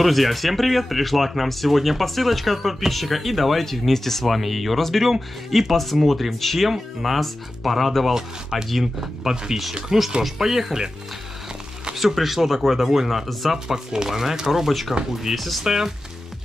Друзья, всем привет! Пришла к нам сегодня посылочка от подписчика и давайте вместе с вами ее разберем и посмотрим, чем нас порадовал один подписчик. Ну что ж, поехали! Все пришло такое довольно запакованное, коробочка увесистая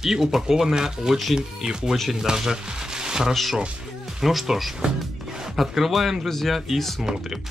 и упакованная очень и очень даже хорошо. Ну что ж, открываем, друзья, и смотрим.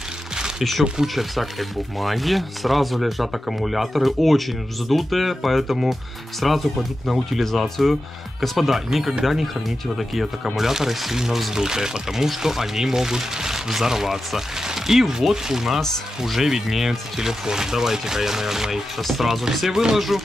Еще куча всякой бумаги. Сразу лежат аккумуляторы, очень вздутые, поэтому сразу пойдут на утилизацию. Господа, никогда не храните вот такие вот аккумуляторы сильно вздутые, потому что они могут взорваться. И вот у нас уже виднеются телефоны. Давайте-ка я, наверное, их сейчас сразу все выложу.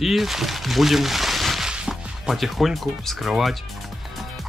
И будем потихоньку вскрывать,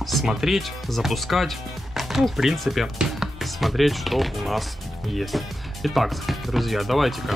смотреть, запускать. Ну, в принципе, смотреть, что у нас есть. Итак, друзья, давайте-ка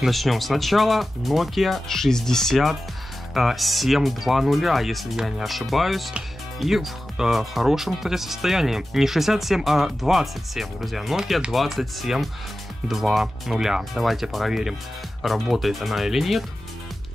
начнем сначала. Nokia 6720, если я не ошибаюсь. И в э, хорошем, кстати, состоянии. Не 67, а 27, друзья. Nokia 2720. Давайте проверим, работает она или нет.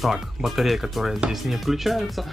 Так, батарея, которая здесь не включается.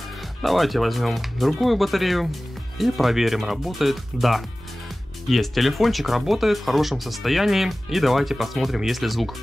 Давайте возьмем другую батарею и проверим, работает. Да, есть, телефончик работает в хорошем состоянии. И давайте посмотрим, есть ли звук.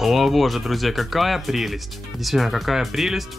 О боже, друзья, какая прелесть. Действительно, какая прелесть.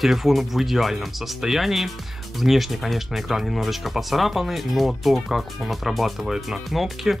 Телефон в идеальном состоянии. Внешне, конечно, экран немножечко поцарапанный, но то, как он отрабатывает на кнопке,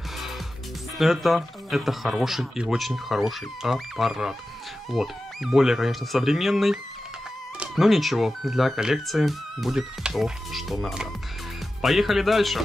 это, это хороший и очень хороший аппарат. Вот, более, конечно, современный, но ничего, для коллекции будет то, что надо. Поехали дальше.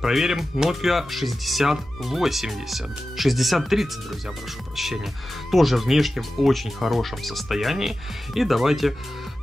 Проверим Nokia 6080. 6030, друзья, прошу прощения. Тоже внешне в очень хорошем состоянии. И давайте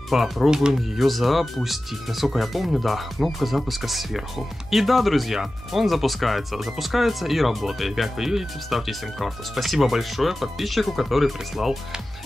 попробуем ее запустить. Насколько я помню, да, кнопка запуска сверху. И да, друзья, он запускается. Запускается и работает. Как вы видите, вставьте сим-карту. Спасибо большое подписчику, который прислал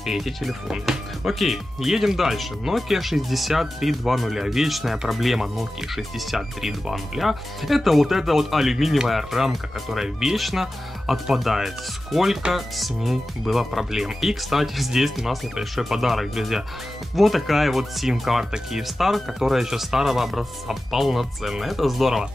эти телефоны. Окей, едем дальше. Nokia 6320. Вечная проблема Nokia 6320 это вот эта вот алюминиевая рамка, которая вечно отпадает. Сколько с ней было проблем. И, кстати, здесь у нас небольшой подарок, друзья. Вот такая вот сим-карта Kyivstar, которая еще старого образца, полноценная. Это здорово.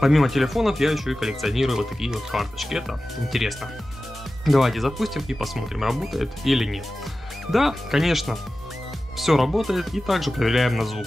Помимо телефонов я еще и коллекционирую вот такие вот карточки. Это интересно. Давайте запустим и посмотрим, работает или нет. Да, конечно, все работает и также проверяем на звук.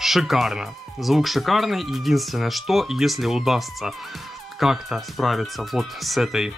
Шикарно. Звук шикарный. Единственное, что если удастся как-то справиться вот с этой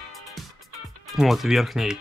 вот верхней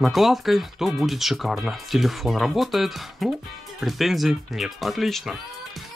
накладкой, то будет шикарно. Телефон работает, ну, претензий нет. Отлично.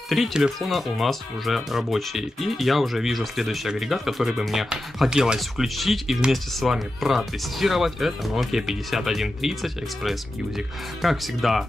Три телефона у нас уже рабочие. И я уже вижу следующий агрегат, который бы мне хотелось включить и вместе с вами протестировать. Это Nokia 5130 Express Music. Как всегда,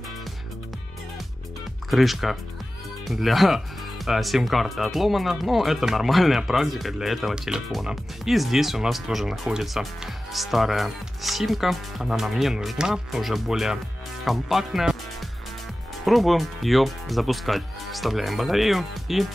крышка для сим-карты отломана, но это нормальная практика для этого телефона. И здесь у нас тоже находится старая симка, она нам не нужна, уже более компактная. Пробуем ее запускать. Вставляем батарею и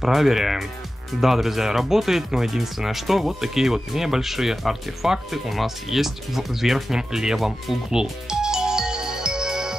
проверяем. Да, друзья, работает, но единственное, что вот такие вот небольшие артефакты у нас есть в верхнем левом углу.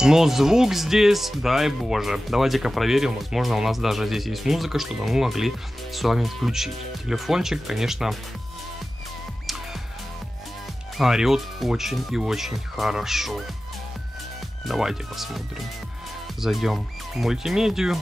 Но звук здесь, дай боже. Давайте-ка проверим, возможно у нас даже здесь есть музыка, чтобы мы могли с вами включить. Телефончик, конечно, орет очень и очень хорошо. Давайте посмотрим. Зайдем в мультимедию,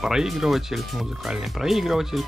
проигрыватель, музыкальный проигрыватель.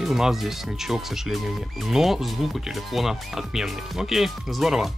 И у нас здесь ничего, к сожалению, нет. Но звук у телефона отменный. Окей, здорово.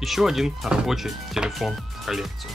Еще один рабочий телефон в коллекцию.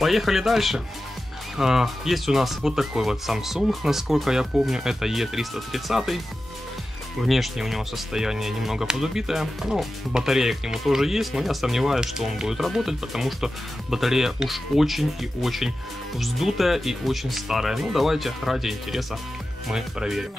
Поехали дальше. А, есть у нас вот такой вот Samsung, насколько я помню, это E330. Внешне у него состояние немного подубитое. Ну, батарея к нему тоже есть, но я сомневаюсь, что он будет работать, потому что батарея уж очень и очень вздутая и очень старая. Ну, давайте ради интереса мы проверим.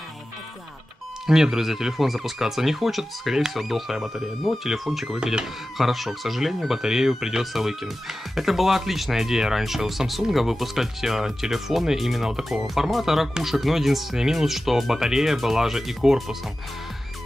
Нет, друзья, телефон запускаться не хочет, скорее всего, дохлая батарея. Но телефончик выглядит хорошо. К сожалению, батарею придется выкинуть. Это была отличная идея раньше у Samsung выпускать э, телефоны именно вот такого формата ракушек. Но единственный минус, что батарея была же и корпусом.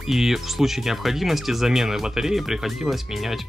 И в случае необходимости замены батареи приходилось менять,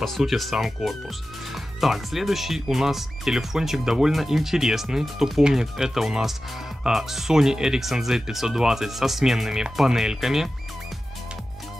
по сути, сам корпус. Так, следующий у нас телефончик довольно интересный. Кто помнит, это у нас а, Sony Ericsson Z520 со сменными панельками.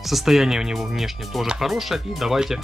Состояние у него внешне тоже хорошее. И давайте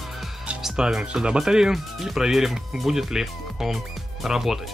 вставим сюда батарею и проверим, будет ли он работать.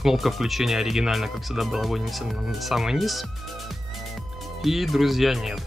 Кнопка включения оригинально, как всегда, была вынесена на самый низ. И, друзья, нет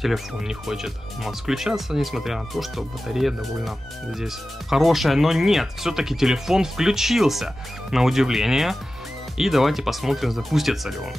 телефон не хочет у нас включаться, несмотря на то, что батарея довольно здесь хорошая. Но нет, все-таки телефон включился, на удивление. И давайте посмотрим, запустится ли он.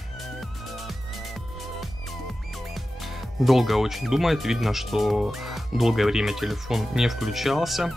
Долго очень думает, видно, что долгое время телефон не включался.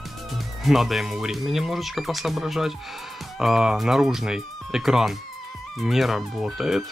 Надо ему время немножечко посоображать. А, наружный экран не работает.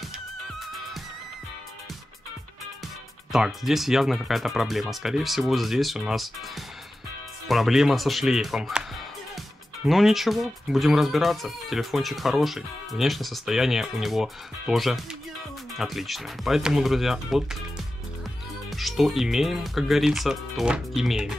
Так, здесь явно какая-то проблема. Скорее всего, здесь у нас проблема со шлейфом. Ну ничего, будем разбираться. Телефончик хороший, внешнее состояние у него тоже отличное. Поэтому, друзья, вот что имеем, как говорится, то имеем.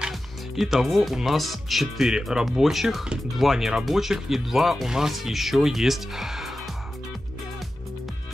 Итого у нас 4 рабочих, 2 нерабочих и 2 у нас еще есть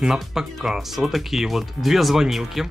на показ. Вот такие вот две звонилки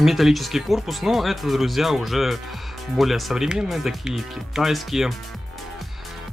металлический корпус, но это, друзья, уже более современные, такие китайские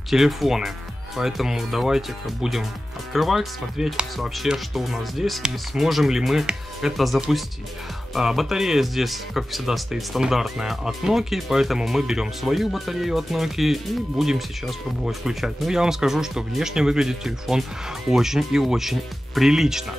телефоны. Поэтому давайте-ка будем открывать, смотреть вообще, что у нас здесь и сможем ли мы это запустить. А, батарея здесь, как всегда, стоит стандартная от Nokia, поэтому мы берем свою батарею от Nokia и будем сейчас пробовать включать. Но я вам скажу, что внешне выглядит телефон очень и очень прилично.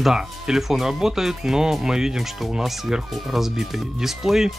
Да, телефон работает, но мы видим, что у нас сверху разбитый дисплей.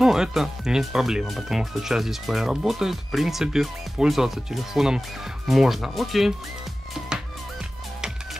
Но это не проблема, потому что часть дисплея работает. В принципе, пользоваться телефоном можно. Окей.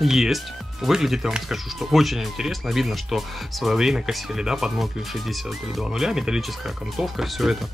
Есть. Выглядит, я вам скажу, что очень интересно. Видно, что в свое время косили, да, под Nokia 6320, металлическая окантовка, все это.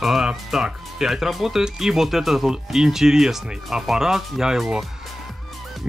А, так, 5 работает. И вот этот вот интересный аппарат, я его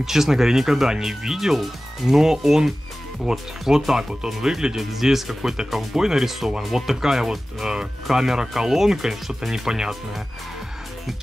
честно говоря, никогда не видел, но он вот, вот так вот он выглядит. Здесь какой-то ковбой нарисован. Вот такая вот э, камера-колонка, что-то непонятное.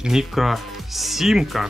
Микросимка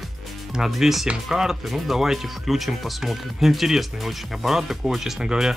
на две сим-карты. Ну, давайте включим, посмотрим. Интересный очень аппарат. Такого, честно говоря,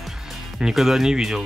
никогда не видел.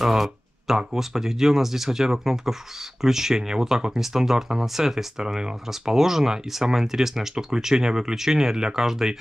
Э, так, господи, где у нас здесь хотя бы кнопка включения? Вот так вот нестандартно она с этой стороны у нас расположена. И самое интересное, что включение-выключение для каждой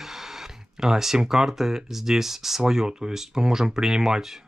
а, сим-карты здесь свое. То есть мы можем принимать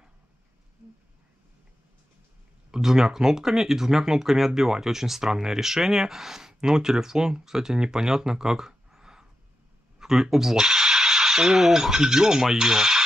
двумя кнопками и двумя кнопками отбивать. Очень странное решение. Но телефон, кстати, непонятно как... Вот. Ох, ё-моё.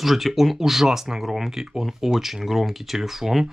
Слушайте, он ужасно громкий, он очень громкий телефон.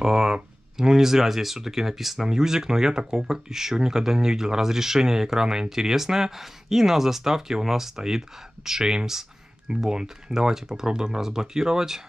А, ну, не зря здесь все-таки написано Music, но я такого еще никогда не видел. Разрешение экрана интересное. И на заставке у нас стоит Джеймс Бонд. Давайте попробуем разблокировать.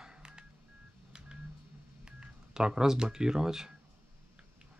Так, разблокировать.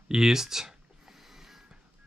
Есть.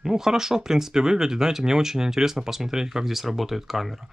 Ну, хорошо, в принципе, выглядит. Знаете, мне очень интересно посмотреть, как здесь работает камера.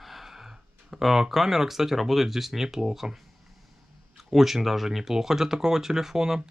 А, камера, кстати, работает здесь неплохо. Очень даже неплохо для такого телефона.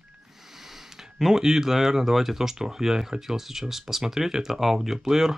Ну и, наверное, давайте то, что я и хотел сейчас посмотреть, это аудиоплеер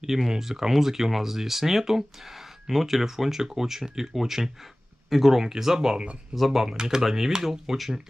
и музыка. Музыки у нас здесь нету, но телефончик очень и очень громкий. Забавно, забавно. Никогда не видел, очень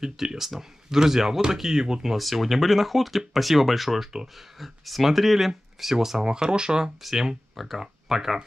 интересно. Друзья, вот такие вот у нас сегодня были находки. Спасибо большое, что смотрели. Всего самого хорошего. Всем пока. Пока.